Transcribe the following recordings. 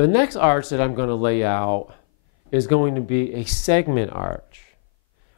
The next arch that I'm going to lay out is going to be a segment arch.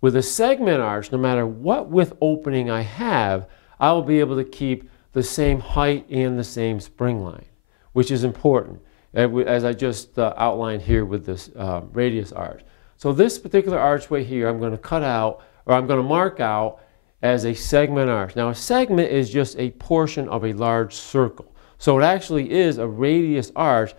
With a segment arch, no matter what width opening I have, I will be able to keep the same height and the same spring line, which is important, as I just uh, outlined here with this uh, radius arch. So this particular archway here, I'm going to cut out, or I'm going to mark out as a segment arch. Now a segment is just a portion of a large circle. So it actually is a radius arch,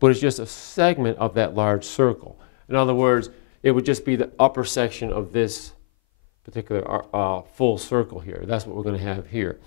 but it's just a segment of that large circle. In other words, it would just be the upper section of this particular uh, full circle here. That's what we're going to have here.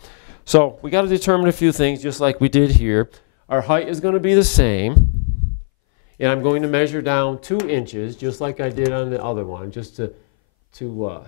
So we got to determine a few things just like we did here. Our height is going to be the same. And I'm going to measure down two inches just like I did on the other one just to, to uh,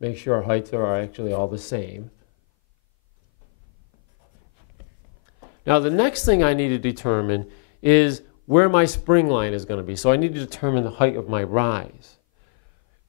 make sure our heights are actually all the same. Now the next thing I need to determine is where my spring line is going to be. So I need to determine the height of my rise.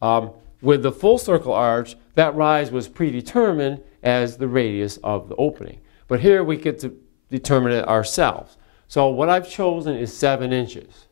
Um, with the full circle arch, that rise was predetermined as the radius of the opening. But here we get to determine it ourselves. So what I've chosen is 7 inches.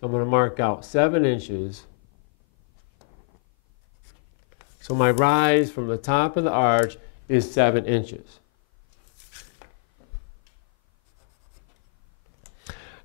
So I'm going to mark out 7 inches. So my rise from the top of the arch is 7 inches.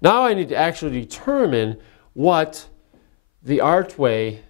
Now I need to actually determine what the archway,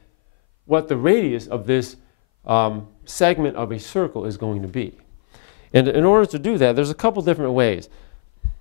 what the radius of this um, segment of a circle is going to be. And in order to do that, there's a couple different ways.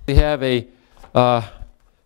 We have a uh,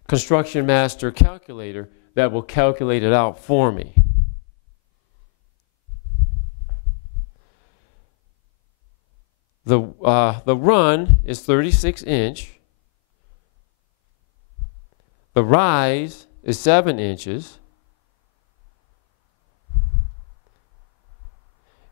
Construction Master calculator that will calculate it out for me. The, uh, the run is 36 inch. The rise is 7 inches.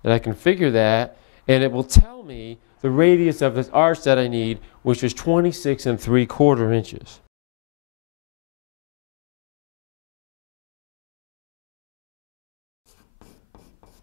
And I can figure that, and it will tell me the radius of this arch that I need, which is 26 and 3 quarter inches.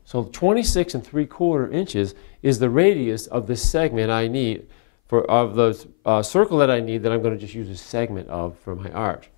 So 26 and 3 quarter inches is the radius of the segment I need for of the uh, circle that I need that I'm going to just use a segment of for my arch.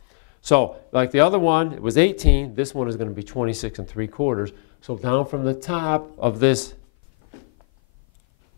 So like the other one, it was 18. This one is going to be 26 and 3 quarters. So down from the top of this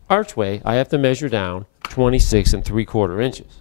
archway, I have to measure down 26 and 3 quarter inches.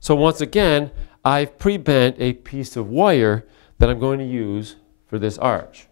So once again, I've pre-bent a piece of wire that I'm going to use for this arch.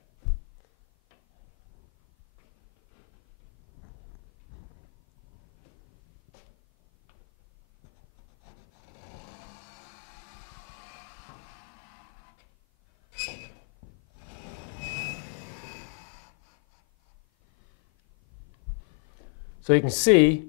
So you can see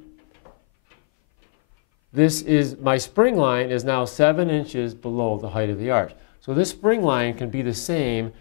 this is my spring line is now seven inches below the height of the arch. So this spring line can be the same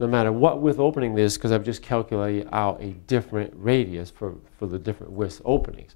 no matter what width opening this because I've just calculated out a different radius for, for the different width openings.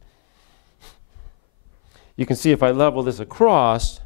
You can see if I level this across,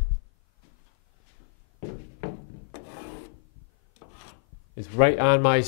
it's right on my,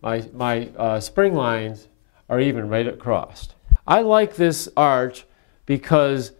my, my uh, spring lines are even right across. I like this arch because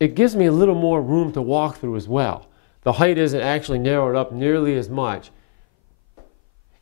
it gives me a little more room to walk through as well. The height isn't actually narrowed up nearly as much.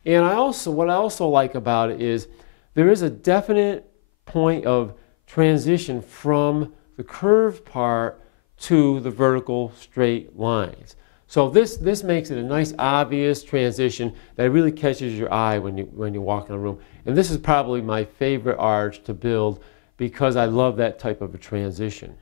And I also, what I also like about it is there is a definite point of transition from the curved part to the vertical straight lines. So this, this makes it a nice obvious transition that really catches your eye when you, when you walk in a room. And this is probably my favorite arch to build because I love that type of a transition.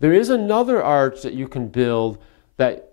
There is another arch that you can build that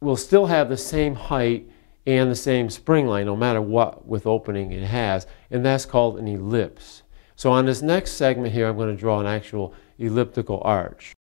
will still have the same height and the same spring line no matter what with opening it has, and that's called an ellipse. So on this next segment here, I'm going to draw an actual elliptical arch.